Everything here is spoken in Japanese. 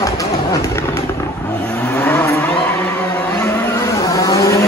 Thank you.